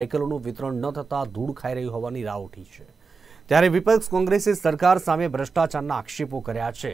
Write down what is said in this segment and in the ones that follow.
સાયકલોનું વિતરણ ન થતાં ધૂળ ખાઈ રહી હોવાની રાવ ઉઠી છે. ત્યારે વિપક્ષ કોંગ્રેસે સરકાર સામે ભ્રષ્ટાચારના આક્ષેપો કર્યા છે.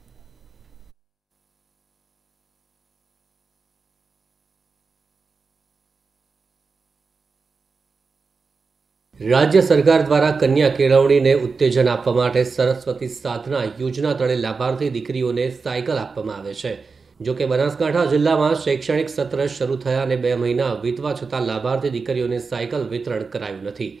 રાજ્ય સરકાર દ્વારા કન્યા કેળવણીને ઉત્તેજન આપવા માટે સરસ્વતી સાધના યોજના તળે લાભાર્થી દીકરીઓને સાયકલ આપવામાં આવે છે. જો કે બનાસકાંઠા જિલ્લામાં શૈક્ષણિક સત્ર શરૂ થયા અને બે મહિના વીતવા છતાં લાભાર્થી દીકરીઓને સાયકલ વિતરણ કરાયું નથી.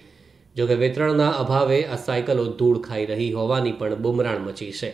જોકે વિતરણના અભાવે આ સાયકલો ધૂળ ખાઈ રહી હોવાની પણ બુમરાણ મચી છે.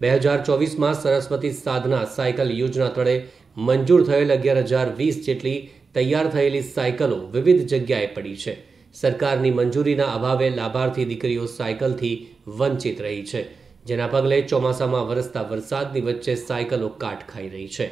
બે હજાર ચોવીસમાં સરસ્વતી સાધના સાયકલ યોજના તળે મંજૂર થયેલ અગિયાર હજાર વીસ જેટલી તૈયાર થયેલી સાયકલો વિવિધ જગ્યાએ પડી છે. સરકારની મંજૂરીના અભાવે લાભાર્થી દીકરીઓ સાયકલથી વંચિત રહી છે. જેના પગલે ચોમાસામાં વરસતા વરસાદની વચ્ચે સાયકલો કાટ ખાઈ રહી છે.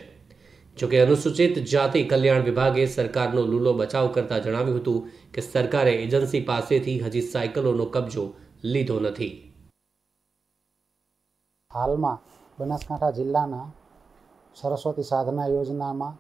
જોકે અનુસૂચિત જાતિ કલ્યાણ વિભાગે સરકારનો લૂલો બચાવ કરતા જણાવ્યું હતું કે સરકારે એજન્સી પાસેથી હજી સાયકલોનો કબજો લીધો નથી. હાલમાં બનાસકાંઠા જિલ્લાના સરસ્વતી સાધના યોજનામાં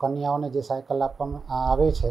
કન્યાઓને જે સાયકલ આપવામાં આવે છે,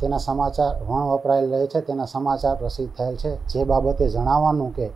તેના સમાચાર વણ વપરાયેલ રહે છે, તેના સમાચાર પ્રસિદ્ધ થયેલ છે. જે બાબતે જણાવવાનું કે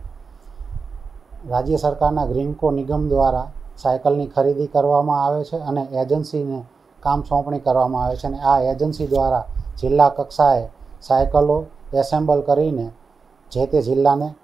રાજ્ય સરકારના ગ્રીનકો નિગમ દ્વારા સાયકલની ખરીદી કરવામાં આવે છે અને એજન્સીને કામ સોંપણી કરવામાં આવે છે અને આ એજન્સી દ્વારા જિલ્લા કક્ષાએ સાયકલો એસેમ્બલ કરીને જે તે જિલ્લાને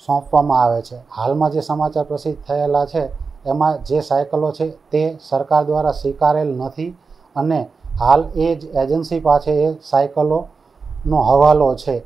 સોંપવામાં આવે છે. હાલમાં જે સમાચાર પ્રસિદ્ધ થયેલા છે, એમાં જે સાયકલો છે તે સરકાર દ્વારા સ્વીકારેલ નથી અને હાલ એ જ એજન્સી પાસે એ સાયકલોનો હવાલો છે.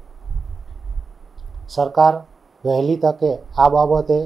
સરકાર વહેલી તકે આ બાબતે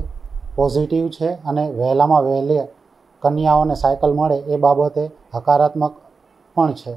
પોઝિટિવ છે અને વહેલામાં વહેલી કન્યાઓને સાયકલ મળે એ બાબતે હકારાત્મક પણ છે.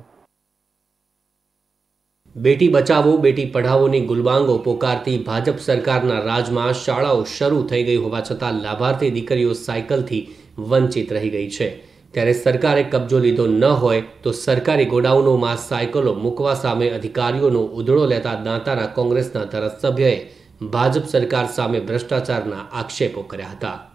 બેટી બચાવો, બેટી પઢાવોની ગુલબાંગો પોકારતી ભાજપ સરકારના રાજમાં શાળાઓ શરૂ થઈ ગઈ હોવા છતાં લાભાર્થી દીકરીઓ સાયકલથી વંચિત રહી ગઈ છે. ત્યારે સરકારે કબજો લીધો ન હોય તો સરકારી ગોડાઉનોમાં સાયકલો મૂકવા સામે અધિકારીઓનો ઉધળો લેતા દાંતાના કોંગ્રેસના ધારાસભ્યએ ભાજપ સરકાર સામે ભ્રષ્ટાચારના આક્ષેપો કર્યા હતા.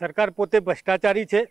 સરકાર પોતે ભ્રષ્ટાચારી છે.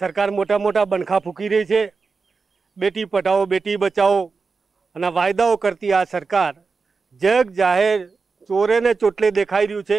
સરકાર મોટા મોટા બનખા ફૂંકી રહી છે. બેટી પઢાઓ, બેટી બચાવો અને વાયદાઓ કરતી આ સરકાર જગ જાહેર ચોરે ને ચોટલે દેખાઈ રહ્યું છે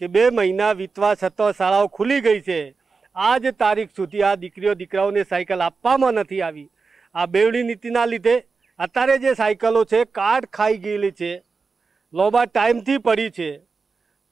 કે બે મહિના વીતવા છતાં શાળાઓ ખુલી ગઈ છે. આજ તારીખ સુધી આ દીકરીઓ, દીકરાઓને સાયકલ આપવામાં નથી આવી. આ બેવડી નીતિના લીધે અત્યારે જે સાયકલો છે કાટ ખાઈ ગયેલી છે, લોબા ટાઈમથી પડી છે.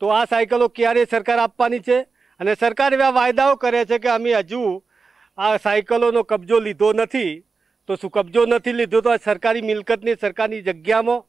તો આ સાયકલો ક્યારે સરકાર આપવાની છે? અને સરકાર એવા વાયદાઓ કરે છે કે અમે હજુ આ સાયકલોનો કબજો લીધો નથી. તો શું કબજો નથી લીધો? તો આ સરકારી મિલકતની સરકારની જગ્યામાં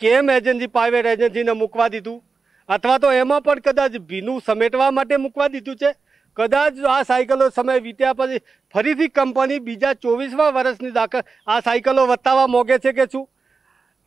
કેમ એજન્સી પ્રાઇવેટ એજન્સીને મૂકવા દીધું? અથવા તો એમાં પણ કદાચ ભીનું સમેટવા માટે મૂકવા દીધું છે? કદાચ આ સાયકલો સમય વીત્યા પછી ફરીથી કંપની બીજા ચોવીસમાં વર્ષની દાખલ આ સાયકલો વતાવવા માગે છે કે શું?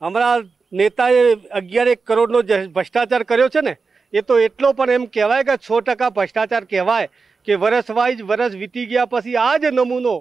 હમણાં નેતાએ અગિયાર એક કરોડનો જે ભ્રષ્ટાચાર કર્યો છે ને, એ તો એટલો પણ એમ કહેવાય કે છ ટકા ભ્રષ્ટાચાર કહેવાય કે વરસ વાઇઝ વરસ વીતી ગયા પછી આ જ નમૂનો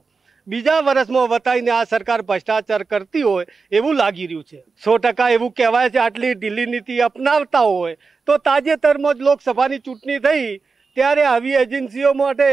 બીજા વર્ષમાં વતાવીને આ સરકાર ભ્રષ્ટાચાર કરતી હોય એવું લાગી રહ્યું છે. સો ટકા એવું કહેવાય છે, આટલી ઢીલી નીતિ અપનાવતા હોય તો તાજેતરમાં જ લોકસભાની ચૂંટણી થઈ ત્યારે આવી એજન્સીઓ માટે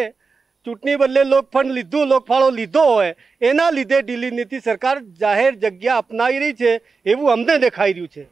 ચૂંટણી બદલે લોકફંડ લીધું, લોકફાળો લીધો હોય, એના લીધે ઢીલી નીતિ સરકાર જાહેર જગ્યા અપનાવી રહી છે એવું અમને દેખાઈ રહ્યું છે.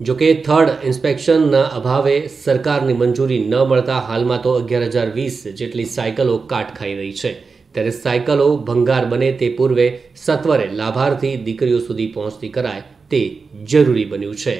જોકે થર્ડ ઇન્સ્પેક્શનના અભાવે સરકારની મંજૂરી ન મળતા હાલમાં તો અગિયાર હજાર વીસ જેટલી સાયકલો કાટ ખાઈ રહી છે. ત્યારે સાયકલો ભંગાર બને તે પૂર્વે સત્વરે લાભાર્થી દીકરીઓ સુધી પહોંચતી કરાય તે જરૂરી બન્યું છે.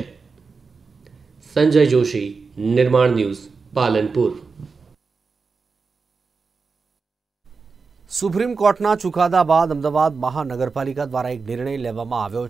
સંજય જોશી નિર્માણ ન્યૂઝ, પાલનપુર. સુપ્રીમ કોર્ટના ચુકાદા બાદ અમદાવાદ મહાનગરપાલિકા દ્વારા એક નિર્ણય લેવામાં આવ્યો છે.